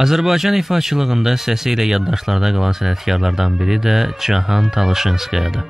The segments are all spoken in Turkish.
Azərbaycan ifaçılığında səsi ilə yaddaşlarda qalan sənətkarlardan biri də Cahan Talışınskayadır.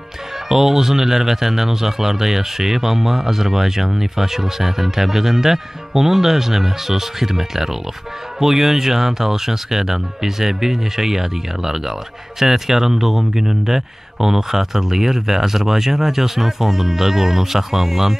O uzun illər vətəndən uzaqlarda yaşayıb, amma Azərbaycanın ifaçılıq sənətinin təbliğində onun da özünə məxsus xidmətləri olub. Bu gün Cahan Talışınskayadan bizə bir neçə yadigarlar qalır. Sənətkarın doğum günündə onu xatırlayır və Azərbaycan radiosunun fondunda qorunub saxlanılan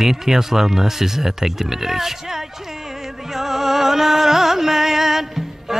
lent yazılarını sizə təqdim edirik. Yanaram mən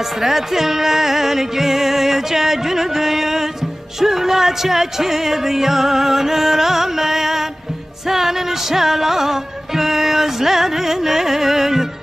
Hasretinle gece gündüz Şöyle çekip yanıram ben Senin şela gözlerini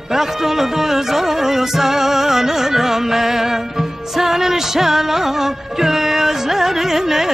Bəxt oldu sanıram ben Senin şela gözlerini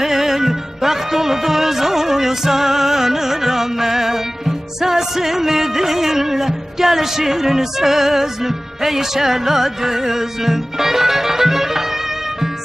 Bəxt oldu sanıram ben Sesimi dinle gel şirin sözlüm Ey şerla gözlüm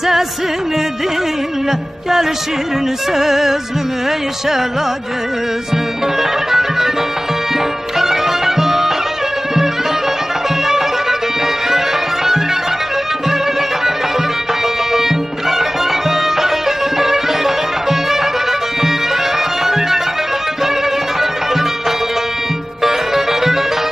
Sesimi dinle gel şirin sözlüm Ey şerla gözlüm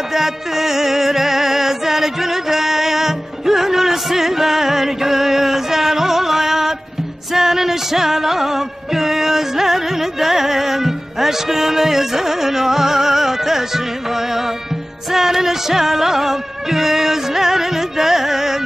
adettir ezel gülden Gönül sever güzel olayar Senin şarap gözlerinden Aşkımızın ateşi var Senin şarap gözlerinden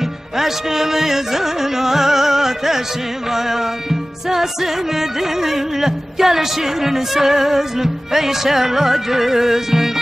Aşkımızın ateşi var Sesimi dinle Gel şirin sözlüm Ey şerla gözlüm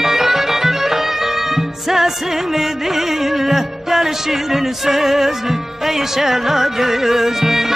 Sesimi dinle Gel şirin sözlüm Ey şerla gözlüm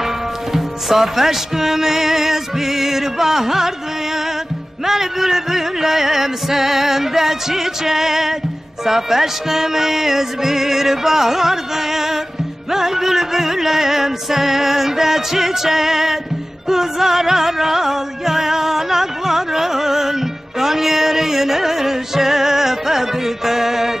aşkımız bir bahardır Ben bülbülem sende çiçek. Saf aşkımız bir bahardır Ben bülbülem sende çiçek. Kızarar al yanakların Kan yerine şefek tek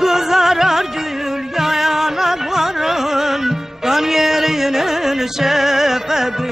Kızarar gül yanakların Kan yerinin şefek tek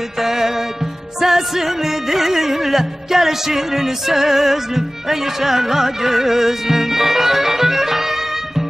Sesimi dinle gel şirin sözlüm Ey şerla gözlüm.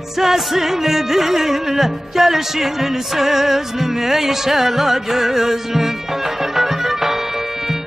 Sesimi dinle gel şirin sözlüm Ey şerla gözlüm.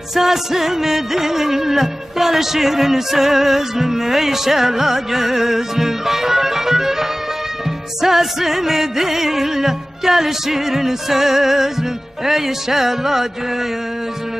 Sesimi dinle gel şirin sözlüm Ey şerla gözlüm. Sesimi dinle gel şirin sözlüm Ey şerla gözlüm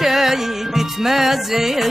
çiçeği bitmez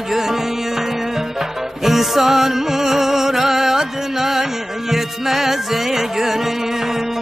gönül İnsan muradına yetmez gönül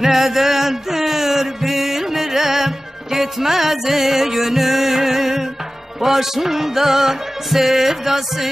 Nedendir bilmirem gitmez gönül Başımdan sevdası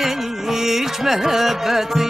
ilk mehebbetin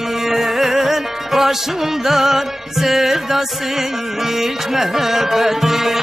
Başımdan sevdası ilk mehebbetin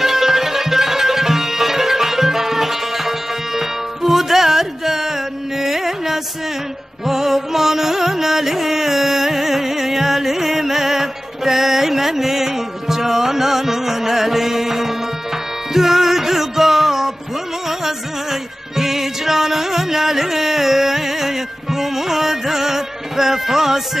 vefası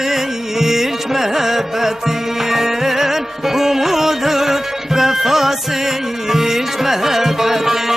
ilk muhabbetin Bu mudur vefası ilk muhabbetin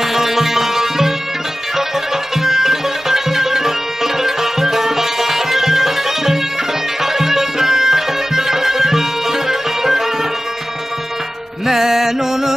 Ben onu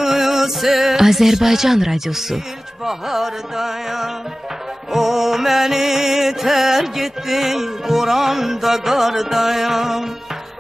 məni tərk etdi Quranda qardayam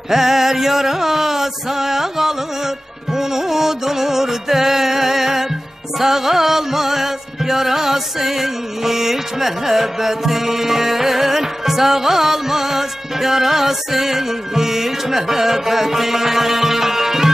Hər yara saya qalır Unudulur der. Sağalmaz yarası ilk məhəbbətin Sağalmaz yarası ilk məhəbbətin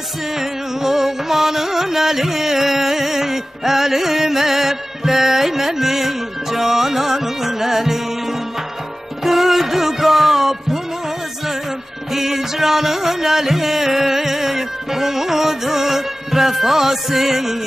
neyləsin Loğmanın əli Əlimə dəyməmi cananın əli Döydü qapımızı hicranın əli Umudur vəfası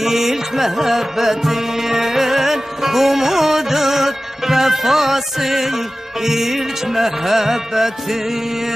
ilk məhəbbətin Umudur vəfası ilk məhəbbətin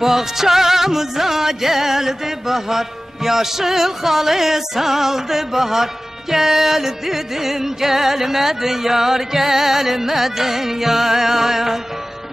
Bağçamıza geldi bahar Yaşıl halı saldı bahar. Gel dedim gelmedin yar gelmedin yar.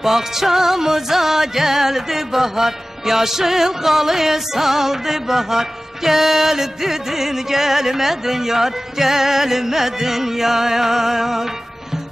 Bağçamıza geldi bahar Yaşıl halı saldı bahar. Gel dedim gelmedin yar gelmedin yar.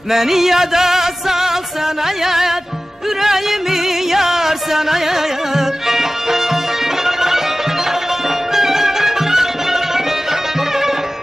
Beni yada sal sana yar Yüreğimi yar sana yar.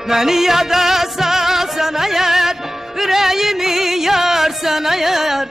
Beni yada sal sana yar. Yüreğimi yar sana yar.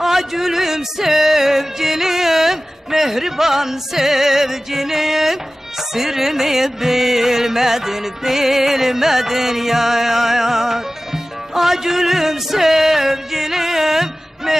Acülüm sevgilim Mehriban sevgilim. Sirrimi bilmedin bilmedin ya yar Acülüm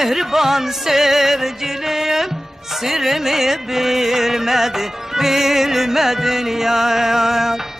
Mehriban sevgilim Sirrimi bilmedin bilmedin ya. yar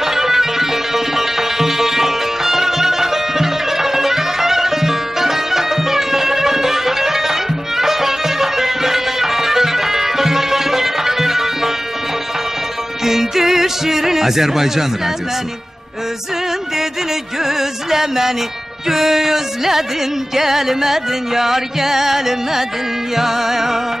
Azerbaycan Radyosu. Özün dedin gözlemeni. Gözledin gelmedin yar gelmedin yar.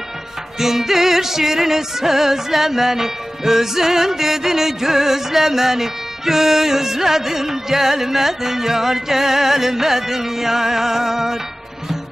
Dindir şirin sözlemeni. Özün dedin gözlemeni. Gözledin gelmedin yar gelmedin yar.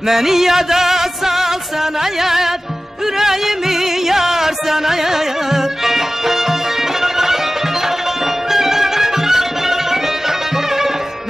Beni yada sal sana yar. Yüreğimi yar sana yar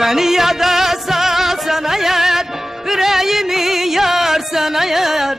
Beni yada sal sana yar Yüreğimi yar sana yar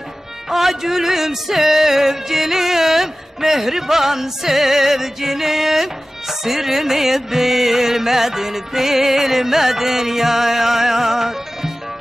Acülüm sevgilim Mehriban sevgilim Sirrimi bilmedin bilmedin ya ya ya.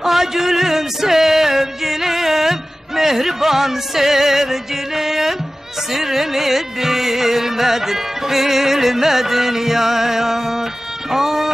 Acülüm sevgilim Mehriban sevgilim Sirrimi bilmedin bilmedin ya ya. Ah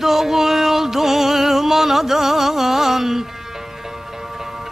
doğuldum anadan.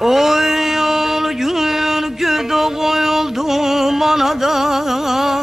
Oy ol gün ki doğuldum anadan.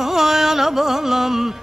Ana balam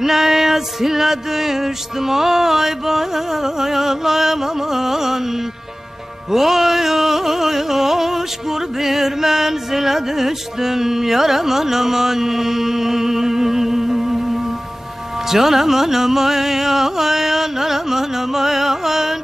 Neye sile düştüm ay bayalayım aman Oy oy hoşgur bir menzile düştüm yar aman Can aman aman aman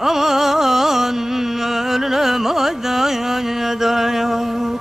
Aman. Ölürüm ay dayan dayan.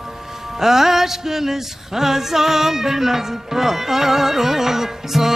Aşkımız hazan bilmez bahar olsun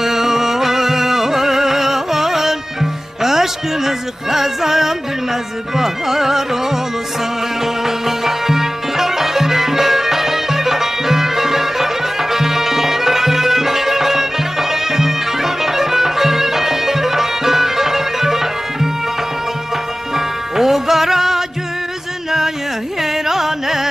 Aşkımız hazan bilmez bahar olsun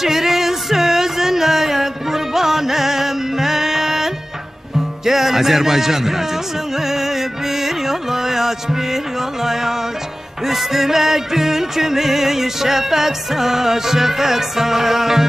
şirin sözüne kurbanem ben Gelmene Azerbaycan Radyosu. Bir yola aç bir yola aç. Üstüme gün kimi şefek saç şefek saç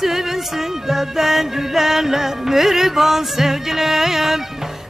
Sevinsin benden gülenler Mehriban sevgilim.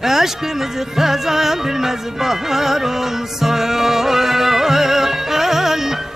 Aşkımızı kazan bilmez bahar olsun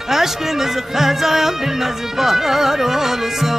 Aşkımızı kazan bilmez bahar olsun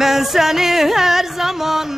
Ben seni her zaman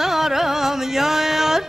anarım yar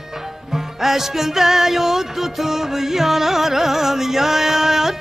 Aşkında yol tutup yanarım yar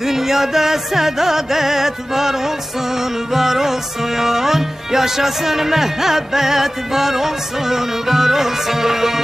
Dünyada sadadet var olsun var olsun. Yaşasın mehabbet var olsun var olsun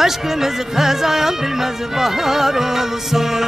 Aşkımızı kazan bilmez bahar olsun.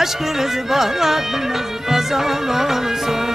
Aşkımızı bahar bilmez kazan olsun.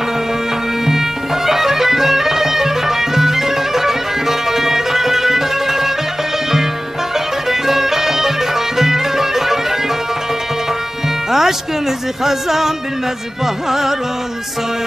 Aşkımızı hazan bilmez bahar olsun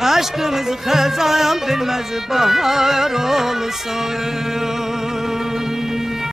Aşkımızı hazan bilmez bahar olsun